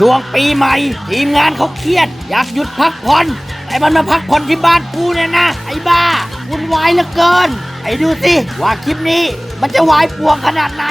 ช่วงปีใหม่ ทีมงานเขาเครียด อยากหยุดพักผ่อนแต่มันมาพักผ่อนที่บ้านกูเนี่ยนะ ไอ้บ้าวุ่นวายเหลือเกิน ไอ้ดูสิว่าคลิปนี้ มันจะวายป่วงขนาดไหน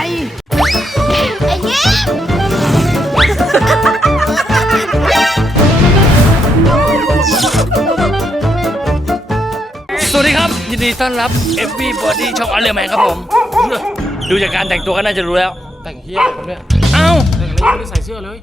ไอ้เงี้ยสวัสดีครับ ยินดีต้อนรับ Everybody ช่องออเลียแมนครับผม ดูจากการแต่งตัวก็น่าจะรู้แล้ว แต่งเฮียผมเนี่ยเอ้าแต่งอะไร ยังไม่ได้ใส่เสื้อเลย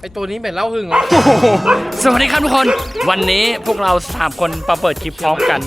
ไอตัวนี้เหม็นเหล้าหึงเหรอสวัสดีครับทุกคน วันนี้พวกเราสามคนมาเปิดคลิปพร้อมกัน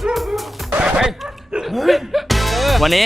วันนี้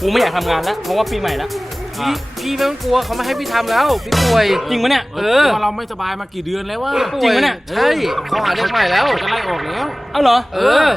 กูไม่อยากทำงานแล้วเพราะว่าปีใหม่แล้วพี่พี่ไม่ต้องกลัวเขาไม่ให้พี่ทำแล้วพี่ป่วย จริงปะเนี่ย เออเราไม่สบายมากี่เดือนแล้วว่าจริงปะเนี่ย ใช่เขาหาเด็กใหม่แล้ว จะไล่ออกแล้ว เอ้าเหรอเออ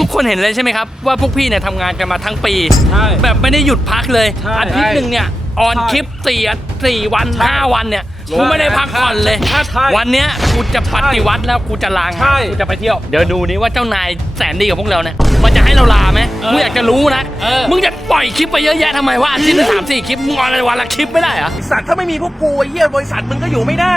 ทุกคนเห็นเลยใช่ไหมครับ ว่าพวกพี่เนี่ยทำงานกันมาทั้งปี ใช่ แบบไม่ได้หยุดพักเลย ใช่ อาทิตย์หนึ่งเนี่ย ออนคลิปสี่อาสี่วันห้าวันเนี่ยกูไม่ได้พักผ่อนเลยใช่วันเนี้ยกูจะปฏิวัติแล้วกูจะลางานใช่กูจะไปเที่ยว เดี๋ยวดูนี้ว่าเจ้านายแสนดีกับพวกเราเนี่ยมันจะให้เราลาไหมกูอยากจะรู้นะเออมึงจะปล่อยคลิปไปเยอะแยะทำไมวะอาทิตย์ละสามสี่คลิปมึงออนอะไรวันละคลิปไม่ได้เหรอสัตว์ถ้าไม่มีพวกกูไอ้เหี้ยบริษัทมึงก็อยู่ไม่ได้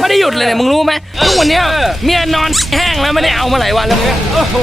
ไม่ได้หยุดเลยเนี่ยมึงรู้ไหมทุกวันเนี้ยเมียนอนแห้งแล้วไม่ได้เอามาหลายวันแล้วเนี่ย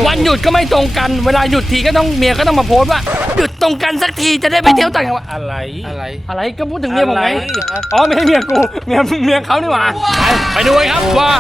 วันหยุดก็ไม่ตรงกันเวลาหยุดทีก็ต้องเมียก็ต้องมาโพสต์ว่าหยุดตรงกันสักทีจะได้ไปเที่ยวต่างจังหวัดอะไรอะไรอะไรก็พูดถึงเมียผมไง อะไร อ๋อไม่ใช่เมียกู เมียเมียเขานี่หว่าไปไปดูกันครับว่า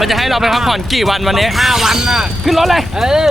มันจะให้เราไปพักผ่อนกี่วันวันนี้ ห้าวันน่ะ ขึ้นรถเลย เออ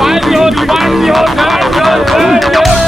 วันหยุดวันหยุดวันหยุดวันหยุด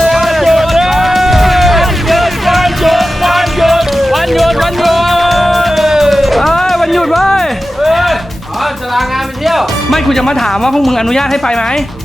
างานไปเที่ยวไม่กูจะมาถามว่าพวกมึงอนุญาตให้ไปไหม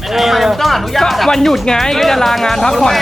ไมมึงต้องอนุญาก็ตวันหยุดไงก็จะลางานพักผ่อน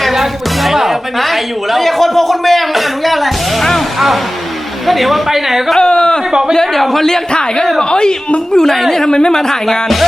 ไม่มีใครอยู่แล้วไม่คนพ่อคนแม่มึงอนุญาตอะไรอ้าวก็เดี๋ยวว่าไปไหนก็เออไม่บอกไม่เดี๋ยวเดี๋ยวพอเรียกถ่ายก็เลยบอกเอ้ยมึงอยู่ไหนเนี่ยทำไมไม่มาถ่ายงานเอ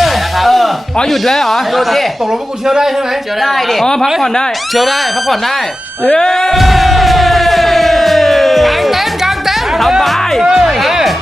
ออ๋อหยุดเลยเหรอดูสิตกลงว่ากูเที่ยวได้ใช่ไหมเจอได้ดิอ๋อพักผ่อนได้เที่ยวได้พักผ่อนได้เย้กางเต็นท์กางเต็นท์สบาย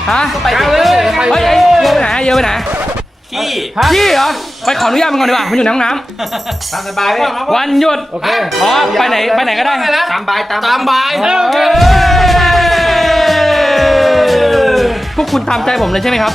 ฮะไปกาถึงงเลเลยยไปเฮ้ยเลเอ้ยยเยอะไปไหนเยอะไปไหนขี้พี่เหรอไปขออนุญาตมันก่อนดีกว่ามันอยู่ในห้องน้ตามสบายไหมำวันหยุดโอเคอ๋อไปไหนไปไหนก็ได้ตามบายตามตามบายโอเคพวกคุณตามใจผมเลยใช่ไหมครับ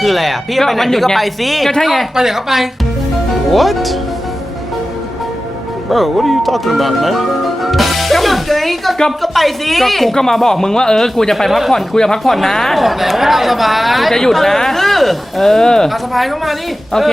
คืออะไรอะ พี่ไปไหนวันหยุดก็ไงไปสิก็ใช่ไง ไปเดี๋ยวก็ไป What? Bro, what are you talking about, man? ก็หยุดไงก็ก็ ก็ไปสิก็กูก็มาบอกมึงว่าเออ กูจะไปพักผ่อน กูจะพักผ่อนนะแล้วไม่เอาสบายกูจะหยุดนะ เออเออ เอาสบายก็มานี่โอเค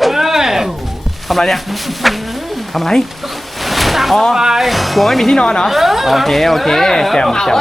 เฮ้ยทำอะไรเนี่ยทำอะไร ตามอ๋อสบาย กลัวไม่มีที่นอนเหรอ โอเค โอเคแจมแจม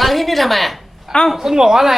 ร้านที่นี่ทำไมเอ้าคุณบอกว่าอะไร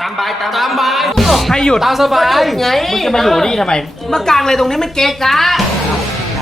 ตามบายตามตามบายให้หยุด ตามสบาย ไงมึงจะมาอยู่นี่ทำไม มากางเลยตรงนี้มันเกะกะ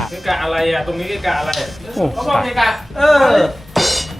เกะกะอะไรอะ ตรงนี้เกะกะอะไรโอ้เขาบอกเกะกะเออ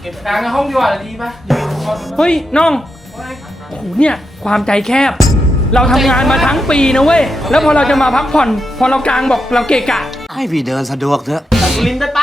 เก็บกลางในห้องดีกว่าดีป่ะเฮ้ยน้องโอ้โหเนี่ยความใจแคบ เราทำงานมาทั้งปีนะเว้ย แล้วพอเราจะมาพักผ่อน พอเรากลางบอกเราเกะกะ ให้พี่เดินสะดวกเถอะสุรินทร์ไปไป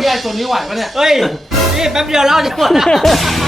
พี่ไอ้ตัวนี้ไหวปะเนี่ย เฮ้ย นี่แป๊บเดียวเล่าจะหมดละ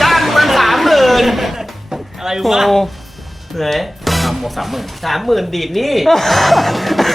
จ้างมันสามหมื่นอะไรโอ้วะโห เหนื่อยสาม หมดสามหมื่นสามหมื่นดีดนี่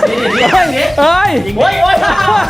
นี่ดีดนี่เฮ้ยเฮ้ยโอ้ย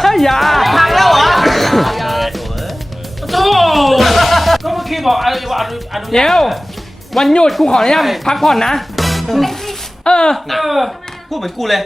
โอ้ยอย่าพังแล้วเหรอโอ้ก็เมื่อกี้บอกอะไรว่าอนุอนุเดี๋ยววันหยุดกูขออนุญาตพักผ่อนนะ เออเออพูดเหมือนกูเลย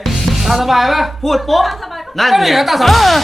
ตามสบายป่ะพูดปุ๊บนั่นก็ไงเดี๋ยวตามสเอบายอ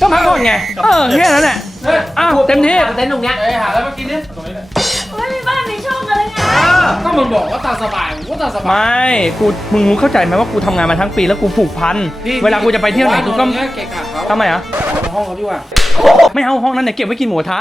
ก็พักผ่อนไงเออแค่นั้นแหละเฮ้ยอ้าวเต็มที่เต้นตรงเนี้ยเอ้ยหาอะไรมากินดิตรงนี้เลยไม่มีบ้านมีช่องอะไรไง ก็มึงบอกว่าตามสบายมึงก็ตามสบายไม่กูมึงรู้เข้าใจไหมว่ากูทำงานมาทั้งปีแล้วกูผูกพันเวลากูจะไปเที่ยวไหนกูก็เนี้ยเกะกะเขาทำไมอะเอาห้องเขาดีกว่าไม่เอาห้องนั้นเนี่ยเก็บไว้กินหมูกระทะ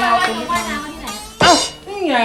เราไปว่ายน้ำมาที่ไหนเอ้านี่ไง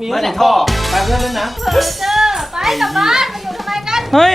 มีสองท่อไปเพื่อนเล่นนะเผื่อเจอไปกลับบ้านมาอยู่ทำไมกันเฮ้ย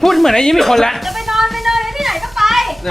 พูดเหมือนไอ้ยิ้มอีกคนละจะไปนอนไปนอนที่ไหนก็ไป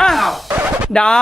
อะได้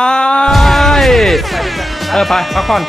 เออไปพักผ่อน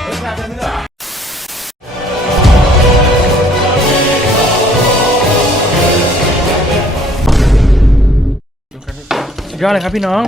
ยอดเลยครับพี่น้อง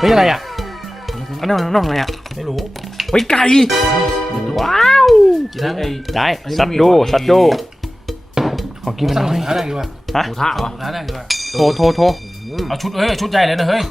เฮ้ยอะไรอะอันน้องน้องอะไรอะ ไม่รู้ฮ้ยไก่ ว้าว กินแล้วไอ้ได้สัตว์ดูสัตว์ดูขอกินมันสั่งหหน่มูอยท้าได้ดีกว่าฮะหมูทะเหรอหมูท้าได้ดีกว่าโทรโทรโทรเอาชุดเฮ้ยชุดใหญ่เลยนะเฮ้ย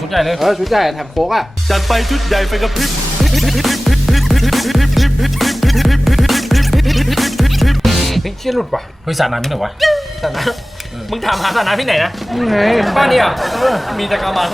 ชุดใหญ่เลยเออชุดใหญ่แถมโค้กอะจัดไปชุดใหญ่ไปกับพริบเฮ้ยเชี่ยหลุดว่ะเฮ้ยสาดน้ำไม่หน่อยวะ มึงถามหาสถานะที่ไหนนะนี่ไงบ้านนี่อะมีแต่กามัน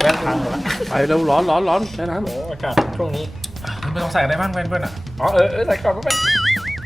แว่นพังหมดละไปเร็วร้อนร้อนร้อนใช้น้โอ้อากาศช่วงนี้ไม่ต้องใส่อะไรบ้างเพื่อนเพื่อนอะอ๋อเออเออใส่ก่อนก็เป็น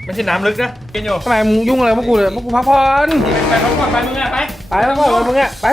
ไม่ใช่น้ำลึกนะกินอยู่ำทำไมมึงยุ่งอะไรพวกกูเลยพวกกูพักผ่อนไปพักผ่อนไปมึงอะไปไปพักผ่อนมึงอะไป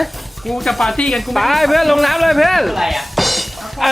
กูจะปาร์ตี้กันกูไปไม่เพื่อนลงน้ำเลยเพื่อนอะไรอะเอ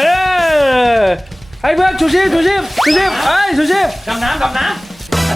อให้เพื่อนชูชีพชูชีพชูชีพเอ้ยชูชีพดำน้ำดำน้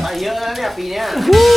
ไปเยอะแล้วเนี่ยปีเนี้ย วู้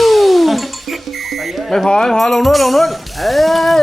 ไม่พอไม่พอลงนู้นลงนู้นเอ้ย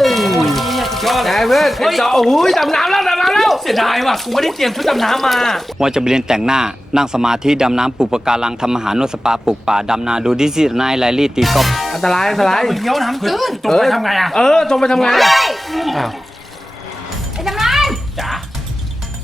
ำยอดไหนเพื่อนเจาะโอ้โหดำน้ำแล้วดำน้ำแล้วเสียดายว่ะกูไม่ได้เตรียมชุดดำน้ำมา ว่าจะไปเรียนแต่งหน้า นั่งสมาธิดำน้ำปลูกปะการังทำอาหารนวดสปาปลูกป่าดำนาดูดิสินายไลลี่ตีกอล์ฟอันตรายอันตรายเดี๋ยวน้ำตื้นจบไปทำไงอะ เออจงไปทำงานเฮ้ยอ้าวไอ้ทำงานจ๋า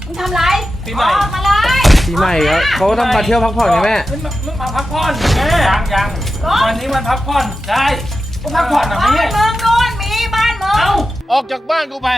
มึงทำไรปีใหม่ออกมาเลยปีใหม่ครับเขาต้องมาเที่ยวพักผ่อนไงแม่มึงมึงมาพักผ่อนแม่ยังยัง วันนี้วันพักผ่อนได้ก็พักผ่อนนะบ้านพี่มึงนู่นมีบ้านมึงเอ้าออกจากบ้านกูไป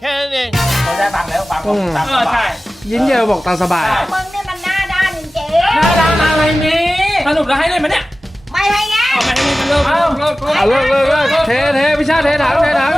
แค่นั้นเอง เราได้ตังค์แล้วบางคนตังค์เออใช่ยิ้มเยอะบอกตามสบาย มึงเนี่ยมันหน้าด้านจริงหน้าดานอะไรนี่สรุปแล้วให้เลยไหมเนี่ยๆไม่ให้แล้วเอาไปให้มันเลิกเลิกเลิกเลิกเอาเลิกเลิกเลิกเทเทพิชาเทถังเทถัง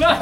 เลิก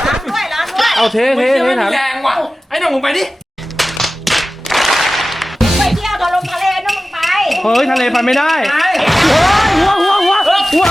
ร้านด้วยร้านด้วยเอาเทเทมึงเทเที่ยวไม่ถัมีงแรงว่ะไอ้หนุ่มมึงไปดิ ไปเที่ยวทะลงทะเลนะมึงไป เฮ้ยทะเลไปไม่ได้ไอ้หัวหัวหัวหัวหัว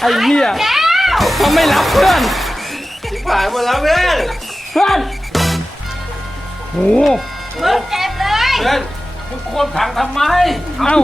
ไอ้เหี้ยเขาไม่รับเพื่อนผ่านหมดแล้วเพื่อนเพื่อนโอ้มึงเจ็บเลยเพื่อนมึงควรถังทำไมเอ้า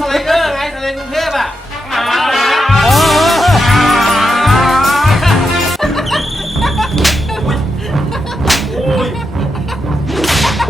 สไลเดอร์ไงสไลเดอร์กรุงเทพอะ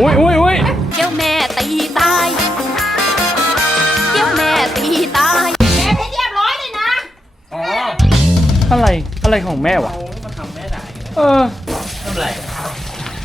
อุ้ยอุ้ยอุ้ย ตีตาย เดี๋ยวแม่ตีตายเจ็บให้เรียบร้อยเลยนะ อ๋ออะไรอะไรของแม่วะเออ ทำไร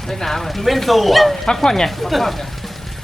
เล่นน้ำเลยมึงเล่นซูอะพักผ่อนไง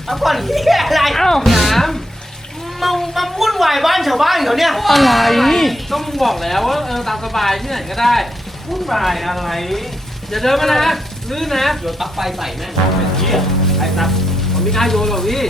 เอาก่อนเฮียอะไรเอ้าน้ำมึงมาวุ่นวายบ้านชาวบ้านเขาเนี่ยอะไรก็มึงบอกแล้วว่าเออตามสบายที่ไหนก็ได้วุ่นวายอะไรอย่าเดินมานะลื่นนะโยนปลั๊กไฟใส่แม่งเป็นเฮียไอ้ตั๊กผม ไม่กล้าโยนหรอกพี่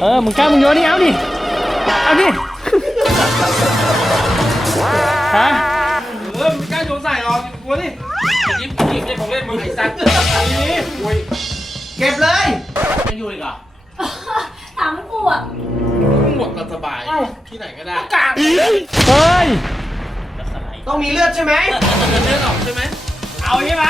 เออมึงกล้ามึงโยนนี่เอาดิเอาดิฮะเออไม่กล้าโยนใส่หรอกกลัวดิยิ้มยิ้มเนี่ยของเล่นมึงไอ้สัตว์นี่โอ้ยเก็บเลยยังอยู่อีกเหรอถามกูอะมึงหมดตามสบายที่ไหนก็ได้เฮ้ยต้องมีเลือดใช่ไหมเลือดออกใช่ไหมเอาใช่ไหม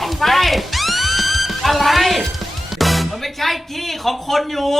ออกไป อะไร มันไม่ใช่ที่ของคนอยู่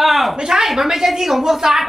อ้าวไม่ใช่ มันไม่ใช่ที่ของพวกสัตว์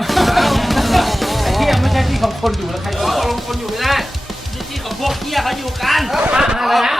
ไอ้เหี้ยไม่ใช่ที่ของคนอยู่แล้วใครเออลงคนอยู่ไม่ได้ที่ที่ของพวกเฮียเขาอยู่กันอะไรนะ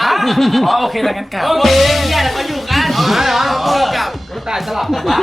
อ๋อโอเคแล้วกันกลับพวกเฮียน่ะเขาอยู่กันมาเหรอพวกกับตายสลับกันวะ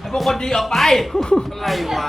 ไอ้พวกคนดีออกไป อะไรวะ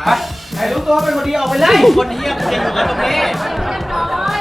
ใครรู้ตัวเป็นคนดีออกไปเลย คนเฮียมันจะอยู่กันตรงนี้เรียบร้อย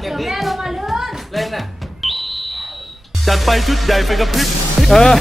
เดี๋ยวแม่ลงมาลื่น เล่นน่ะ จัดไปชุดใหญ่ไปกับพริบเออ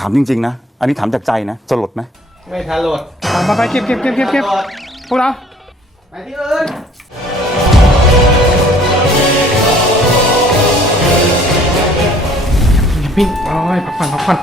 ถามจริง ๆ นะ อันนี้ถามจากใจนะสลดไหมไม่ทันโหลดไปไปเก็บเก็บเก็บเก็บเก็บพวกเราไปที่อื่นปิ้งโอ้ยพักผ่อนพักผ่อน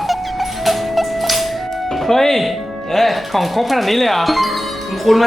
เฮ้ย เอ้ยของครบขนาดนี้เลยเหรอ คุณคุณไหม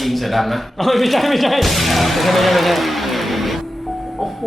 ผมพอดียิงเสือดำนะเอ้ยไม่ใช่ไม่ใช่ไม่ใช่ไม่ใช่ไม่ใช่โอ้โห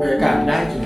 บรรยากาศได้จริง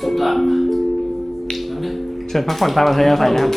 สุดละน้ำเนี่ยเชิญพักผ่อนตามอัธยาศัยนะครับ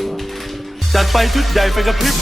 จัดไปชุดใหญ่ไปกับพริบ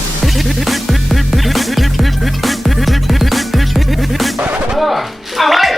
เอาเฮ้ย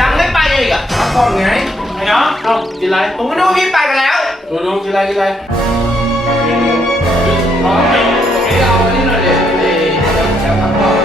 ยังไม่ไปอีกอะพักผ่อนไงไอ้น้องเอ้ากินอะไรผมก็นึกว่าพี่ไปกันแล้วดูดูกินอะไรกินอะไรอ๋อตรงนี้เอาอันนี้หน่อยดิเอ้ยจะพักผ่อน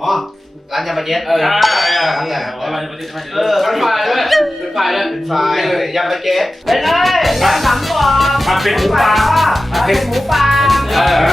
อ๋อร้านจะไปมาเจ็ดเออทั้งนั้นเออเป็นไฟด้วยเป็นไฟด้วยเป็นไฟยำมาเจ็ดไปเลยยำสามกรอบมาเป็นหมูปลาเป็นหมูปลาเออ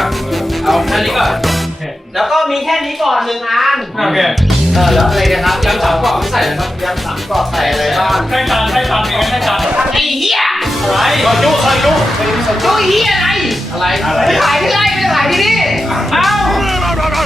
เอาแค่นี้ก่อน แล้วก็มีแค่นี้ก่อนหนึ่งอันโอเคเออแล้วอะไรนะครับยำสามกรอบไม่ใส่เลยครับยำสามกรอบใส่อะไรบ้างให้ตังค์ให้ตังค์เองให้ตังค์ไอ้เหี้ยอะไรก็ยุก็ยุดูเหี้ยอะไรอะไรอะไรไปถ่ายที่ไรไปถ่ายที่นี่เอ้า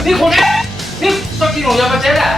นี่คุณเอ๊ะนี่ตัวกินของยำมาเจ็ดอะ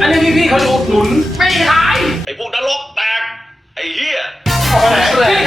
อันนี้พี่ๆเขาจะอุดหนุนไม่ขายไอ้พวกนรกแตกไอ้เหี้ยที่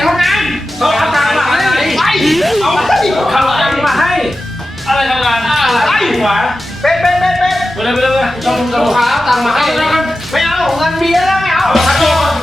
ำงาอะไรหวาเป็นเป็นเป็นเป็นไปเลยไปเลยไปเลยต้องลูกค้าเอาตังค์มาให้นะครับไม่เอาเงินเบียร์แล้วไม่เอาเอาชักโจกัน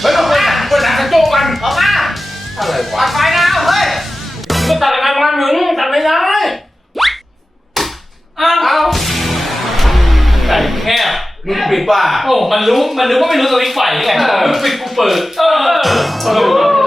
เฮ้ยเราไปเปิดหนังชักโจกันออกมาอะไรวะปัดไฟนะเฮ้ยก็ตัดงานมาหนึ่งตัดไม่ได้อ้าวไก่แค่มึงปิดป่าโอ้มันรู้มันรู้ว่าไม่รู้ตัวอีกฝ่ายไงมึงปิดกูเปิดเออ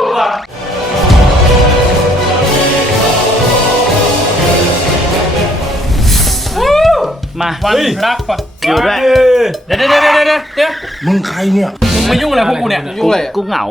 มาวันรักก่อนอยู่ด้วยเดี๋ยวเดี๋ยวเดี๋ยวเดี๋ยวเดี๋ยวมึงใครเนี่ยมึงมายุ่งอะไรพวกกูเนี่ยยุ่งอะไรกูเหงา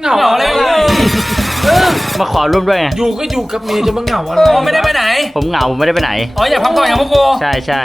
เหงาอะไรเลยมาขอร่วมด้วยไงอยู่ก็อยู่กับเมียจะมาเหงาอะไรอ๋อไม่ได้ไปไหน ผมเหงาผมไม่ได้ไปไหนอ๋ออย่าพักตัวอย่างพวกกูใช่ใช่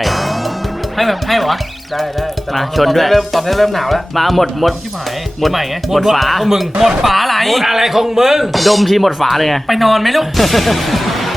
ให้แบบให้เหรอวะได้ได้มาชนด้วยเริ่มตอนนี้เริ่มหนาวแล้วมาหมดหมดชิบหายหมดใหม่ไงหมดฝาพวกมึงหมดฝาไหลหมดอะไรของมึงดมทีหมดฝาเลยไงไปนอนไหมลูก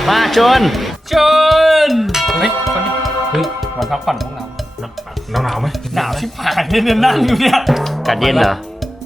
มาชนเชิญเฮ้ยคนนี้เฮ้ย วันพักผ่อนพวกเราหนาวหนาวไหมหนาวชิบหายเนี่ยนั่งอยู่เนี่ยกัดเย็นเหรอ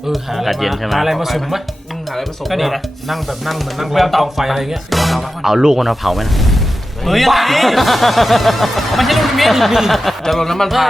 เออหาอากาศเย็นใช่ไหมหาอะไรมาสมไหมอืมหาอะไรมาสมก็ดีนะนั่งแบบนั่งเหมือนนั่งไปเอาเตากองไฟอะไรเงี้ยเอาลูกมันมาเผาไหมนะเฮ้ยอะไรมันใช่ลูกนิมิตจะลดน้ำมันผ้า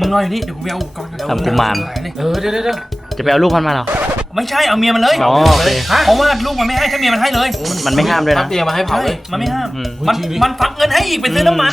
มึงรออยู่นี่เดี๋ยวกูไปเอาอุปกรณ์ทำกุมารเออเดี๋ยวเดี๋ยวเดี๋ยวจะไปเอาลูกมันมาเหรอไม่ใช่เอาเมียมันเลยอ๋อโอเคเพราะว่าลูกมันไม่ให้ถ้าเมียมันให้เลย มันไม่ห้ามด้วยพันะบเตียงมาให้เผาใช่เลยมันไม่ห้ามอืมมันมันฟักเงินให้อีกไปซื้อน้ำมัน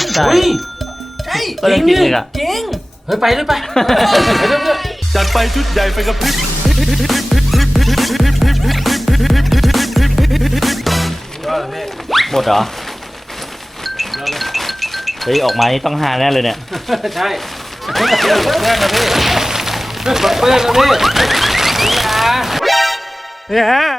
ใช่ก็เลยกินอีกอะ จริงเฮ้ยไปด้วยไปไปเพื่อนจัดไปชุดใหญ่ไฟกระพริบหมดเหรอ เฮ้ย ออกมานี่ต้องหาแน่เลยเนี่ย ใช่เพื่อนนะพี่เพื่อนนะพี่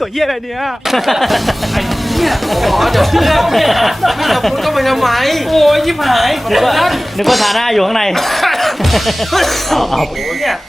ตัวเหี้ยอะไรเนี่ย อ๋อเดี๋ยวเพื่อนไม่จับคุณก็ไปทำไมโอ้ยชิบหายนึกว่านึกว่าทาหน้าอยู่ข้างใน เอาเอา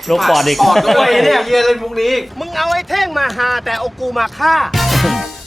ลูกปอดอีก ปอดด้วยเนี่ยเยี่ยเล่นพวกนี้ มึงเอาไอ้เท่งมาหาแต่เอากูมาฆ่า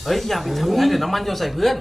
เฮ้ยอย่าไปทำงั้นเดี๋ยวน้ำมันโยนใส่เพื่อน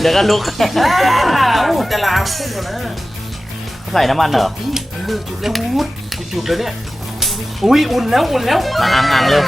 เดี๋ยวก็ลุก จะลามขึ้นก่อนนะใส่น้ำมันเหรอ จุดเร็ววุ้ดจุดเลยเนี่ย อุ้ยอุ่นแล้วอุ่นแล้วมาอ่างอ่างๆเร็ว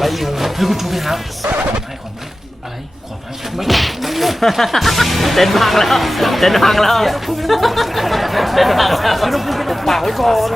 ไปอยู่เฮ้ยคุณชูไปหาอะไรขอนไม้ไม่เต็นท์พังแล้วเต็นท์พังแล้วเต็นท์พังแล้วปากไว้ก่อน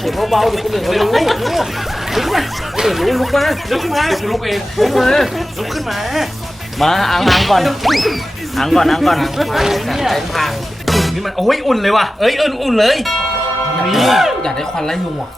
เดี๋ยวเบาๆเดี๋ยวคนอื่นเขารู้ลุกมาคนอื่นรู้ลุกมาลุกขึ้นมาเดี๋ยวกูลุกเองลุกมาลุกขึ้นมามาอ่างอ่างๆก่อนอ่างก่อนอ่างก่อนอุ่นนี่มันโอ้ยอุ่นเลยว่ะเอ้ยอุ่นอุ่นเลย นี่อยากได้ควันไล่ยุงว่ะ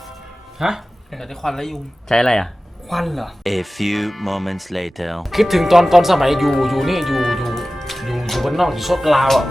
ฮะ อยากได้ควันไล่ยุง ใช้อะไรอะ ควันเหรอ A few moments later คิดถึงตอนตอนสมัยอยู่อยู่นี่อยู่อยู่อยู่อยู่บนนอกอยู่ชดลาวอะ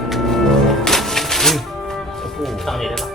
ตั้งนี้ได้ปะ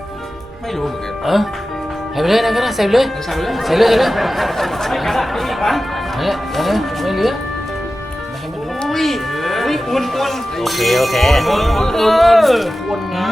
ไม่รู้เหมือนกันเออใส่ไปเลยนะก็ได้ใส่ไปเลยใส่ไปเลยใส่เลยใส่เลยเนี่ยเดี๋ยวนะไม่เหลือไม่ให้มันรู้อุ้ยอุ้ย อุ่นอุ่นโอเคโอเค เออวนงา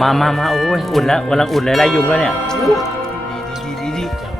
มามามาโอ้ยอุ่นแล้วกำลังอุ่นเลยไล่ยุงแล้วเนี่ยดีดีดีดีเจ๋ว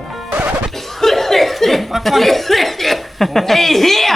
พักผ่อนไอ้เหี้ย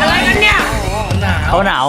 อะไรกันเนี่ยเขาหนาว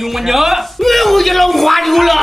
ยุงมันเยอะเรื่องมึงจะลงควันกูเหรอ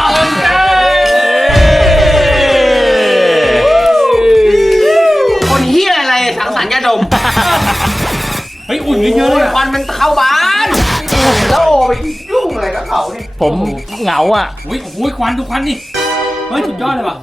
คนเหี้ยอะไรสังสรรค์ยาดมเฮ้ยอุ่นเยอะๆเลยอะควันมันเข้าบ้านแล้วโอ ไปยุ่งอะไรกับเขาเนี่ยผมเหงาอะ อุ้ยโอ้ยควันดูควันดิเฮ้ยสุดยอดเลยว่ะ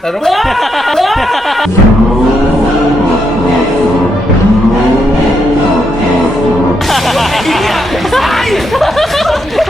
แต่ต้องไ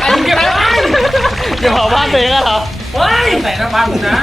อ้เก็บไว้จะเผาบ้านตัวเองอะเหรอเฮ้ยใส่หน้าบ้านมึงนะ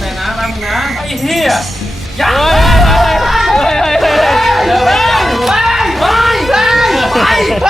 ใส่หน้าบ้านมึงนะไอ้เหี้ยอย่าเฮ้ยเฮ้ยเฮ้ยเฮ้ยเฮ้ยไปไป ไปไป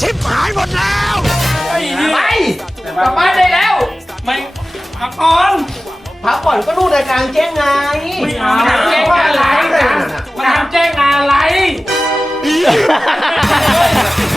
ชิบหายหมดแล้วไอ้ไปกลับบ้านได้แล้วไม่พักก่อนพักผ่อนก็นู่นในกลางแจ้งไงไม่เอาแจ้งอะไรมาทำแจ้งอะไร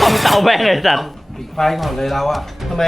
ของเตาแม่งเลยสัตว์ผิงไฟก่อนเลยเราอะทำไม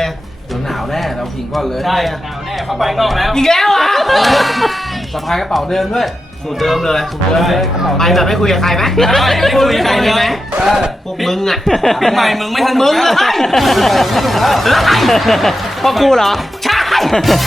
เดี๋ยวหนาวแน่เราผิงก่อนเลยใช่อะหนาวแน่เขาไปนอกแล้วอีกแล้วอะสะพายกระเป๋าเดินด้วย สูตรเดิมเลยสูตรเดิเดินมเลยกระเป๋าไปเดิแบบนไม่คุยกับใครไหมไม่คุยกับใครเลยไหมเออพวกมึงอะปีใหม่มึงไม่พวทักนมึงเลยพ่อกูเหรอใช่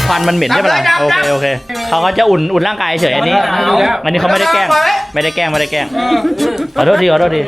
ควันมันเหม็นใช่ปะล่ะดำๆโอเคโอเคเขาก็จะอุ่นอุ่นร่างกายเฉยอันนี้ อันนี้เขาไม่ได้แกล้งไม่ได้แกล้งไม่ได้แกล้งขอโทษทีขอโทษที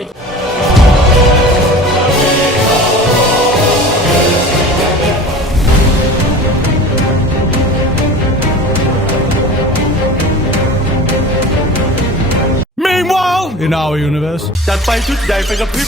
จัดไปชุดใหญ่ไฟกระพริบ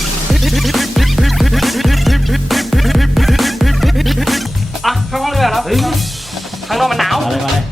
อะเข้าห้องเลยเหรอข้างนอกมันหนาวมาเลยมาเลย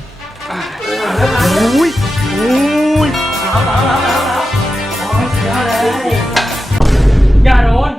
อย่าโดน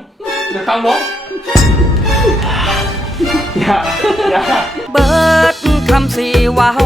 เดี๋ยวตังล้มอย่าอย่าเบิดคำสีว้าว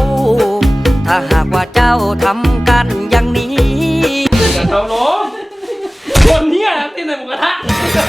ถ้าหากว่าเจ้าทำกัน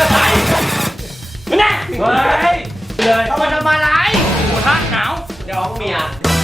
ะไปไม่แน่เฮ้ยเลยเอามาทำอะไรหมูกระทะหนาวเดี๋ยวฟ้องเมีย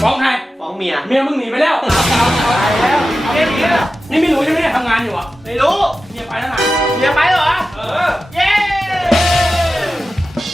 ฟ้องใคร ฟ้องเมีย เมียมึงหนีไปแล้วไปแล้วเมียหนีแล้วนี่ไม่รู้ใช่ไหมเนี่ยทำงานอยู่อะไม่รู้ เมียไปแล้วนะเมียไปเหรอ เออ เย้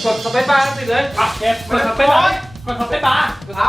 กดสเปซบาร์ติดเลยอะเก็บกดสเปซบาร์กดสเปซบาร์กดส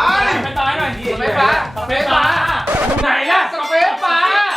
เปซบาร์หน่อยดิสเปซบาร์สเปซบาร์อยู่ไหนล่ะสเปซบาร์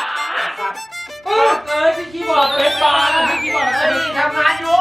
เออเลยที่คีย์บอร์ดเปซบาร์ที่คีย์บอร์ดเปเฮ้ยซทำงานอยู่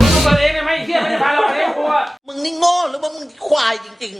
มึงดูตัวเองได้ไหมไอ้เหี้ยไม่ได้พาเราไปเล่นครัวมึงนี่โง่หรือว่ามึงควายจริง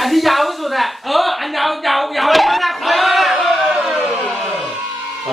อันที่ยาวที่สุดอะเอออันยาวยาวยาวเฮ้ยมันน่าคุ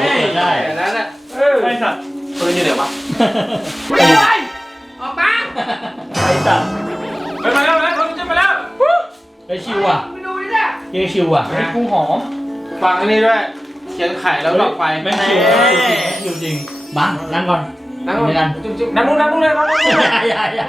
ยนี่ได้อันนั้นอะเออไอ้สัตว์ปืนอยู่ไหนวะไปออกมาไอ้สัตว์ไปมาแล้วนะเขาจะมาแล้วไอ้ชิวอะไปดูดิเนี่ยเกชิวอะไอ้กุ้งหอมฟังอันนี้ด้วย เขียนไข่แล้วดอกไฟแม่งชิวชิวจริงบังนั่งก่อนนั่งไม่กันจุ๊บจุ๊บนั่งนู่นนั่งนู่นเลยนั่งนู่นอย่าอย่าอย่า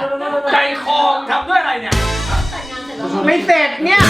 ใจคองทำด้วยอะไรเนี่ยไม่เสร็จเนี่ย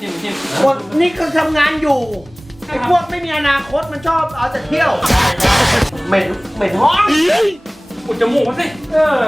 จิ้มจิ้มคนนี่ก็ทำงานอยู่ไอ้พวกไม่มีอนาคตมันชอบเอาแต่เที่ยวเหม็นเหม็นห้องอุดจมูกมาสิเออ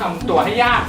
ทำตัวให้ยาก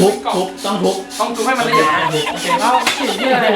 ทุบทุบต้องทุบต้องดูให้มันละเอียดนะโอเคเอาสิ่งที่อะไร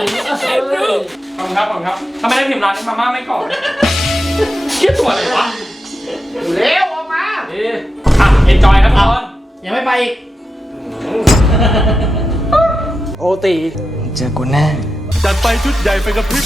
ขอบคุณครับขอบคุณครับทำไมได้พิมพ์ร้านนี้มาม่าไม่ก่อนเครียดตัวอะไรวะเร็วออกมาเอ๊ะอะเอนจอยครับทุกคนยังไม่ไปอีกโอตีเจอกูแน่จัดไปชุดใหญ่ไฟกระพริบ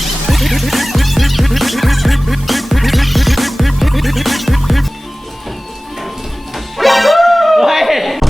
เฮ้ย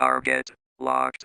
Target locked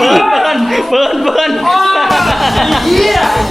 เบิร์นเบิร์นเบิร์น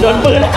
โดนปืนแล้ว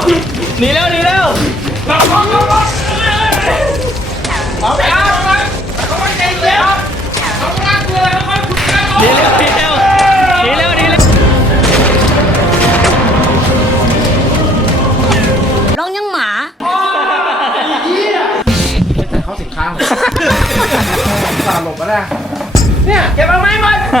อา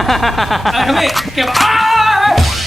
ไหมมันไอ้ทำไมเก็บอ้า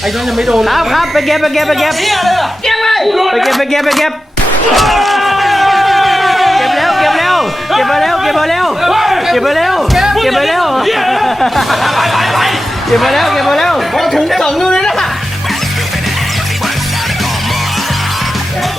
ไอ้น้องยังไม่โดนครับครับไปเก็บไปเก็บไปเก็บเฮียเลยเก็บเลยไปเก็บไปเก็บไปเก็บเก็บเร็วเก็บเร็วเก็บมาเร็วเก็บมาเร็วเก็บมาเร็วเก็บมาเร็วเก็บมาเร็วเก็บมาเร็วถุงถึงอยู่เลยนะ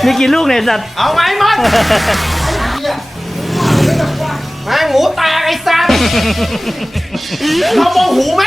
มีกี่ลูกเนี่ยสัตว์เอาไหมมดแม่งหมูแตกไอ้สัตว์ เขามองหูไหม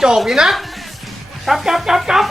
โจกดีนะกลับกลับกลับกลับ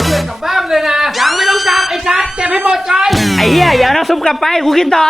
เพื่อนกลับบ้านเลยนะ ยังไม่ต้องกลับไอ้สัตว์เก็บให้หมดก่อนไอ้เหี้ยอย่าเอาน้ำซุปกลับไปกูกินต่อ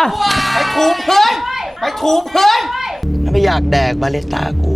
ไปถูพื้นไปถูพื้นไม่อยากแดกบาเลสตากู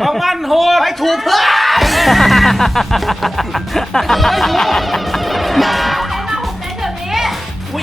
ของมันโหดไปถูพื้น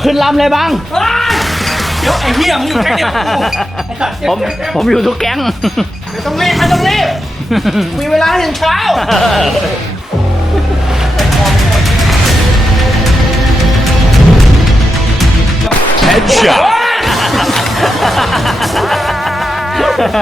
ขึ้นลำเลยบังเดี๋ยวไอ้เหี้ยมึงอยู่แค่เดียวกูผมผมอยู่ทุกแก๊ง ไม่ต้องรีบไม่ต้องรีบ มีเวลาถึงเช้า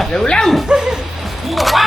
เร็วเร็วกูกับว่า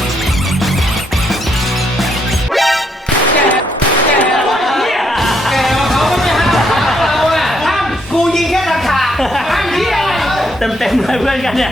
เต็มเต็มเลยเพื่อนกันเนี่ย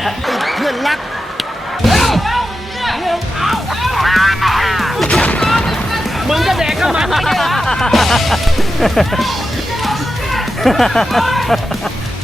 เพื่อนรักมึงก็แดกกับมันไม่ใช่เหรอ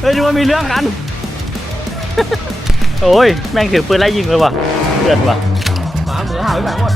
เฮ้ยดูว่ามีเรื่องกัน โอ้ย แม่งถือปืนไล่ยิงเลยว่ะเลือดว่ะหมาเหมือหายไปไหนหมด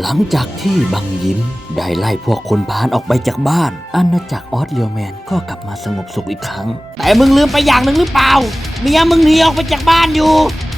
หลังจากที่บังยิ้มได้ไล่พวกคนพานออกไปจากบ้าน อาณาจักรออสเลียวแมนก็กลับมาสงบสุขอีกครั้ง แต่มึงลืมไปอย่างหนึ่งหรือเปล่า เมียมึงหนีออกไปจากบ้านอยู่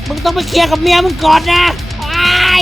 มึงต้องไปเคลียร์กับเมียมึงก่อนนะไอ้